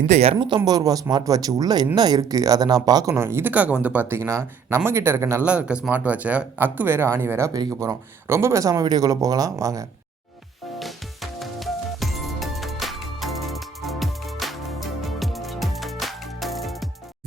இந்த இரநூத்தம்பது ரூபா ஸ்மார்ட் வாட்ச் உள்ளே என்ன இருக்குது அதை நான் பார்க்கணும். இதுக்காக வந்து பார்த்தீங்கன்னா நம்மக்கிட்ட இருக்க நல்லா இருக்க ஸ்மார்ட் வாட்சை அக்கு வேறு ஆணி வேறாக பிரிக்க போகிறோம் ரொம்ப பேசாமல் வீடியோக்குள்ளே போகலாம். வாங்க.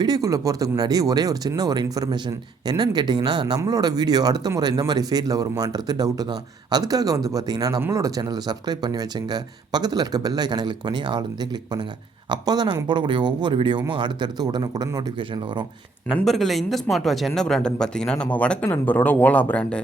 வீடியோக்குள்ளே போகிறதுக்கு முன்னாடி ஒரே ஒரு சின்ன ஒரு இன்ஃபர்மேஷன் என்னன்னு கேட்டிங்கன்னா நம்மளோட வீடியோ அடுத்த முறை இந்த மாதிரி ஃபீல்டில் வருமான்றது டவுட்டு தான். அதுக்காக வந்து பார்த்தீங்கன்னா நம்மளோட சேனலை சப்ஸ்கிரைப் பண்ணி வச்சுங்க. பக்கத்தில் இருக்க பெல் ஐக்கானை கிளிக் பண்ணி ஆளுந்தே கிளிக் பண்ணுங்கள் அப்போ தான் நாங்கள் போடக்கூடிய ஒவ்வொரு வீடியோவும் அடுத்தடுத்து உடனுக்குடன் நோட்டிஃபிகேஷனில் வரும். நண்பர்களே இந்த ஸ்மார்ட் வாட்ச் என்ன பிராண்டுன்னு பார்த்தீங்கன்னா நம்ம வடக்கு நண்பரோட ஓலா பிராண்டு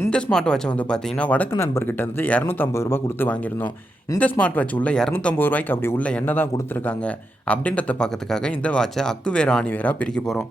இந்த ஸ்மார்ட் வாட்சை வந்து பார்த்தீங்கன்னா வடக்கு நண்பர்கிட்ட இருந்து இரநூத்தம்பது ரூபா கொடுத்து வாங்கியிருந்தோம். இந்த ஸ்மார்ட் வாட்ச் உள்ள இரநூத்தம்பது ரூபாய்க்கு அப்படி உள்ள என்ன தான் கொடுத்துருக்காங்க அப்படின்றத பார்க்கறதுக்காக இந்த வாட்சை அக்கு வேற ஆணி வேற பிரிக்க போகிறோம்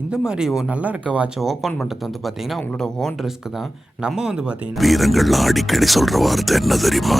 இந்த மாதிரி நல்லா இருக்க வாட்சை ஓப்பன் பண்ணுறது வந்து பார்த்தீங்கன்னா உங்களோட ஓன் ரிஸ்க் தான். நம்ம வந்து பார்த்தீங்கன்னா வீரங்கள்லாம் அடிக்கடி சொல்ற வார்த்தை என்ன தெரியுமா?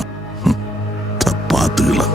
பார்த்துக்கலாம்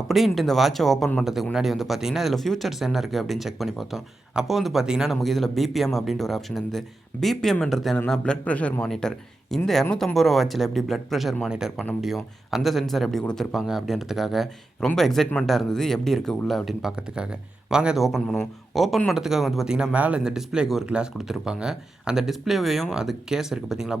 அப்படின்ட்டு இந்த வாட்சை ஓப்பன் பண்ணுறதுக்கு முன்னாடி வந்து பார்த்தீங்கன்னா இதில் ஃபியூச்சர்ஸ் என்ன இருக்குது அப்படின்னு செக் பண்ணி பார்த்தோம். அப்போ வந்து பார்த்தீங்கன்னா நமக்கு இதில் பிபிஎம் அப்படின்ட்டு ஒரு ஆப்ஷன் இருந்து பிபிஎம்ன்றது என்னென்னா பிளட் ப்ரெஷர் மானிட்டர் இந்த இரநூத்தம்பது ரூபா வாட்சில் எப்படி பிளட் ப்ரெஷர் மானிட்டர் பண்ண முடியும்? அந்த சென்சார் எப்படி கொடுத்துருப்பாங்க அப்படின்றதுக்காக ரொம்ப எக்ஸைட்மெண்ட்டாக இருந்தது. எப்படி இருக்குது உள்ள அப்படின்னு பார்க்கறதுக்காக. வாங்க இதை ஓப்பன் பண்ணுவோம். ஓப்பன் பண்ணுறதுக்காக வந்து பார்த்தீங்கன்னா மேலே இந்த டிஸ்பிளேக்கு ஒரு கிளாஸ் கொடுத்துருப்பாங்க. அந்த டிஸ்பிளேவையும் அது கேஸ் இருக்குது பார்த்தீங்களா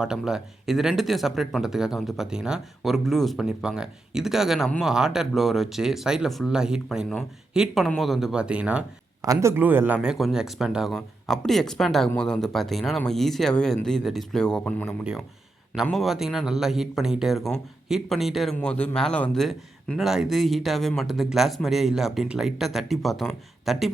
பாட்டமில் இது ரெண்டுத்தையும் செப்பரேட் பண்ணுறதுக்காக வந்து பார்த்தீங்கன்னா ஒரு க்ளூ யூஸ் பண்ணியிருப்பாங்க. இதுக்காக நம்ம ஹாட் ஏர் ப்ளோவர் வச்சு சைடில் ஃபுல்லாக ஹீட் பண்ணிடணும். ஹீட் பண்ணும்போது வந்து பார்த்தீங்கன்னா அந்த க்ளூ எல்லாமே கொஞ்சம் எக்ஸ்பேண்ட் ஆகும். அப்படி எக்ஸ்பேண்ட் ஆகும்போது வந்து பார்த்தீங்கன்னா நம்ம ஈஸியாகவே வந்து இந்த டிஸ்பிளே ஓப்பன் பண்ண முடியும். நம்ம பார்த்தீங்கன்னா நல்லா ஹீட் பண்ணிக்கிட்டே இருக்கோம். ஹீட் பண்ணிக்கிட்டே இருக்கும்போது மேலே வந்து என்னடா இது? ஹீட்டாகவே மாட்டேங்குது கிளாஸ் மாதிரியே இல்லை அப்படின்ட்டு லைட்டாக தட்டி பார்த்தோம். தட்டி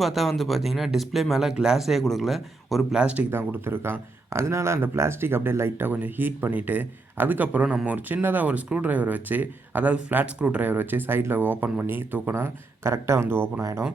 பார்த்தா வந்து பார்த்தீங்கன்னா டிஸ்பிளே மேலே கிளாஸே கொடுக்கல. ஒரு பிளாஸ்டிக் தான் கொடுத்துருக்கான். அதனால அந்த பிளாஸ்டிக் அப்படியே லைட்டாக கொஞ்சம் ஹீட் பண்ணிவிட்டு அதுக்கப்புறம் நம்ம ஒரு சின்னதாக ஒரு ஸ்க்ரூ டிரைவர் வச்சு அதாவது ஃப்ளாட் ஸ்க்ரூ டிரைவர் வச்சு சைடில் ஓப்பன் பண்ணி தூக்கினா கரெக்டாக வந்து ஓப்பன் ஆகிடும்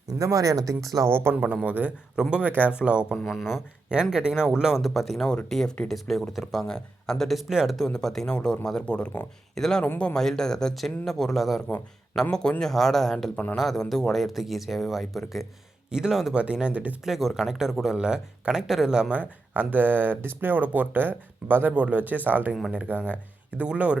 இந்த மாதிரியான திங்ஸ்லாம் ஓப்பன் பண்ணும்போது ரொம்பவே கேர்ஃபுல்லாக ஓப்பன் பண்ணணும். ஏன்னு கேட்டிங்கன்னா உள்ளே வந்து பார்த்திங்கன்னா ஒரு டிஎஃப்டி டிஸ்ப்ளே கொடுத்துருப்பாங்க. அந்த டிஸ்ப்ளே அடுத்து வந்து பார்த்திங்கன்னா உள்ள ஒரு மதர் போர்டு இருக்கும். இதெல்லாம் ரொம்ப மைல்டாக அதாவது சின்ன பொருளாக தான் இருக்கும். நம்ம கொஞ்சம் ஹார்டாக ஹேண்டில் பண்ணோன்னா அது வந்து உடையறதுக்கு ஈஸியாகவே வாய்ப்பு இருக்குது இதில் வந்து பார்த்திங்கன்னா இந்த டிஸ்பிளேக்கு ஒரு கனெக்டர் கூட இல்லை. கனெக்டர் இல்லாமல் அந்த டிஸ்பிளேவோட போர்ட்டை மதர் போர்டில் வச்சு சால்ட்ரிங் பண்ணியிருக்காங்க இது உள்ள ஒரு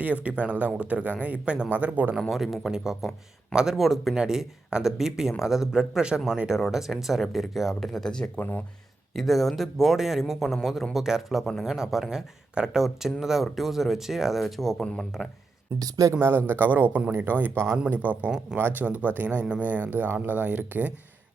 டிஎஃப்டி பேனல் தான் கொடுத்துருக்காங்க. இப்போ இந்த மதர் போர்டை நம்ம ரிமூவ் பண்ணி பார்ப்போம். மதர் போர்டுக்கு பின்னாடி அந்த பிபிஎம் அதாவது பிளட் ப்ரெஷர் மானிட்டரோட சென்சார் எப்படி இருக்குது அப்படின்றத செக் பண்ணுவோம். இதை வந்து போர்டையும் ரிமூவ் பண்ணும்போது ரொம்ப கேர்ஃபுல்லாக பண்ணுங்கள் நான் பாருங்கள் கரெக்டாக ஒரு சின்னதாக ஒரு டியூசர் வச்சு அதை வச்சு ஓப்பன் பண்ணுறேன் டிஸ்ப்ளேக்கு மேலே இந்த கவரை ஓப்பன் பண்ணிட்டோம். இப்போ ஆன் பண்ணி பார்ப்போம். வாட்ச் வந்து பார்த்திங்கன்னா இன்னுமே வந்து ஆனில் தான் இருக்குது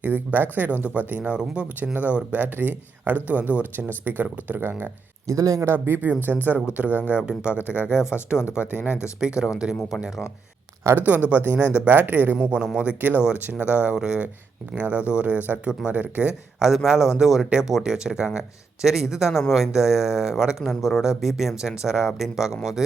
இதுக்கு பேக் சைடு வந்து பார்த்திங்கன்னா ரொம்ப சின்னதாக ஒரு பேட்டரி அடுத்து வந்து ஒரு சின்ன ஸ்பீக்கர் கொடுத்துருக்காங்க. இதில் எங்கடா பிபிஎம் சென்சார் கொடுத்துருக்காங்க அப்படின்னு பார்க்கறதுக்காக ஃபஸ்ட்டு வந்து பார்த்திங்கன்னா இந்த ஸ்பீக்கரை வந்து ரிமூவ் பண்ணிடுறோம். அடுத்து வந்து பார்த்திங்கன்னா இந்த பேட்டரியை ரிமூவ் பண்ணும்போது கீழே ஒரு சின்னதாக ஒரு அதாவது ஒரு சர்க்கியூட் மாதிரி இருக்குது அது மேலே வந்து ஒரு டேப் ஓட்டி வச்சுருக்காங்க. சரி இதுதான் நம்ம இந்த வடக்கு நண்பரோட பிபிஎம் சென்சாரா அப்படின்னு பார்க்கும்போது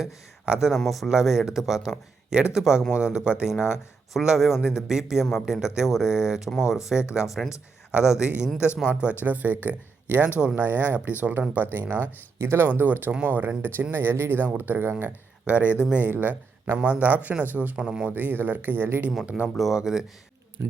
அதை நம்ம ஃபுல்லாகவே எடுத்து பார்த்தோம். எடுத்து பார்க்கும்போது வந்து பார்த்திங்கன்னா ஃபுல்லாகவே வந்து இந்த பிபிஎம் அப்படின்றதே ஒரு சும்மா ஒரு ஃபேக் தான் ஃப்ரெண்ட்ஸ் அதாவது இந்த ஸ்மார்ட் வாட்சில் ஃபேக்கு ஏன்னு சொல்ல நான் ஏன் அப்படி சொல்கிறேன்னு பார்த்தீங்கன்னா இதில் வந்து ஒரு சும்மா ஒரு ரெண்டு சின்ன எல்இடி தான் கொடுத்துருக்காங்க. வேறு எதுவுமே இல்லை. நம்ம அந்த ஆப்ஷனை சூஸ் பண்ணும்போது இதில் இருக்க எல்இடி மட்டும்தான் ப்ளோ ஆகுது.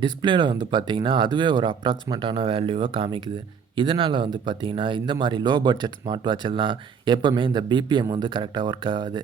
டிஸ்பிளேயில் வந்து பார்த்தீங்கன்னா அதுவே ஒரு அப்ராக்சிமேட்டான வேல்யூவை காமிக்குது. இதனால் வந்து பார்த்தீங்கன்னா இந்த மாதிரி லோ பட்ஜெட் ஸ்மார்ட் வாட்ச் எல்லாம் எப்போவுமே இந்த பிபிஎம் வந்து கரெக்டாக ஒர்க் ஆகாது.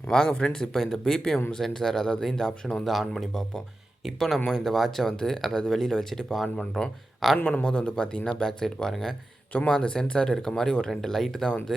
வாங்க ஃப்ரெண்ட்ஸ் இப்போ இந்த பிபிஎம் சென்சார் அதாவது இந்த ஆப்ஷனை வந்து ஆன் பண்ணி பார்ப்போம். இப்போ நம்ம இந்த வாட்சை வந்து அதாவது வெளியில் வச்சுட்டு இப்போ ஆன் பண்ணுறோம் ஆன் பண்ணும்போது வந்து பார்த்தீங்கன்னா பேக் சைடு பாருங்கள் சும்மா அந்த சென்சார் இருக்க மாதிரி ஒரு ரெண்டு லைட்டு தான் வந்து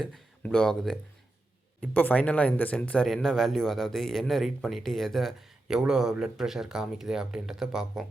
ப்ளோ ஆகுது. இப்போ ஃபைனலாக இந்த சென்சார் என்ன வேல்யூ அதாவது என்ன ரீட் பண்ணிவிட்டு எதை எவ்வளோ ப்ளட் ப்ரெஷர் காமிக்குது அப்படின்றத பார்ப்போம்.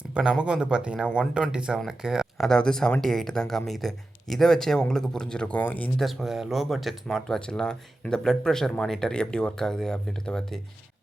இப்போ நமக்கு வந்து பார்த்தீங்கன்னா ஒன் டுவெண்ட்டி செவனுக்கு அதாவது செவன்ட்டி எயிட் தான் காமிக்குது. இதை வச்சே உங்களுக்கு புரிஞ்சிருக்கும் இந்த லோ பட்ஜெட் ஸ்மார்ட் வாட்ச்லாம் இந்த ப்ளட் ப்ரெஷர் மானிட்டர் எப்படி ஒர்க் ஆகுது அப்படின்றத பற்றி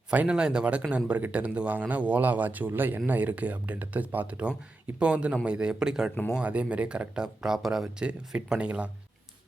ஃபைனலாக இந்த வடக்கு நண்பர்கிட்ட இருந்து வாங்கின ஓலா வாட்ச் உள்ள என்ன இருக்குது அப்படின்றத பார்த்துட்டோம் இப்போ வந்து நம்ம இதை எப்படி கட்டணுமோ அதேமாரியே கரெக்டாக ப்ராப்பராக வச்சு ஃபிட் பண்ணிக்கலாம்.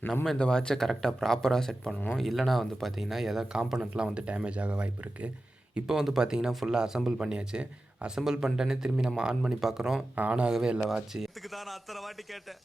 நம்ம இந்த வாட்சை கரெக்டாக ப்ராப்பராக செட் பண்ணணும். இல்லைனா வந்து பார்த்திங்கன்னா எதாவது காம்பனண்ட்லாம் வந்து டேமேஜ் ஆக வாய்ப்பு இருக்குது இப்போ வந்து பார்த்திங்கன்னா ஃபுல்லாக அசம்பிள் பண்ணியாச்சு. அசம்பிள் பண்ணிட்டேனே திரும்பி நம்ம ஆன் பண்ணி பார்க்குறோம் ஆன் ஆகவே இல்லை வாட்ச். இதுக்கு தான் அத்தனை வாட்டி கேட்டேன்.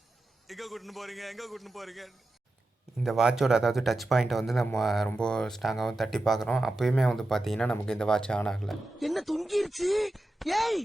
எங்கே கூட்டின்னு போறீங்க? எங்கே கூட்டின்னு போறீங்க இந்த வாட்சோட அதாவது டச் பாயிண்ட்டை வந்து நம்ம ரொம்ப ஸ்ட்ராங்காகவும் தட்டி பார்க்குறோம். அப்போயுமே வந்து பார்த்தீங்கன்னா நமக்கு இந்த வாட்ச் ஆன் ஆகலை. என்ன தொங்கிருச்சு? ஏய்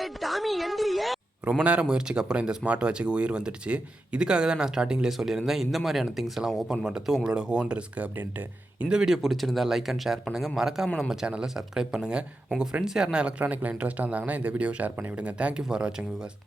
ஏய் டாமி எந்திரியே. ரொம்ப நேரம் முயற்சிக்கு அப்புறம் இந்த ஸ்மார்ட் வாட்சுக்கு உயிர் வந்துடுச்சு. இதுக்காக தான் நான் ஸ்டார்டிங்லேயே சொல்லியிருந்தேன். இந்த மாதிரியான திங்ஸ் எல்லாம் ஓப்பன் பண்ணுறது உங்களோட ஹோன் ரிஸ்க் அப்படின்ட்டு. இந்த வீடியோ பிடிச்சிருந்தா லைக் அண்ட் ஷேர் பண்ணுங்கள் மறக்காமல் நம்ம சேனலை சப்ஸ்கிரைப் பண்ணுங்கள் உங்கள் ஃப்ரெண்ட்ஸ் யாருனா எலக்ட்ரானிக்கில் இன்ட்ரெஸ்ட்டாக இருந்தாங்கன்னா இந்த வீடியோ ஷேர் பண்ணி விடுங்க தேங்க்யூ ஃபார் வாட்சிங் விவர்ஸ்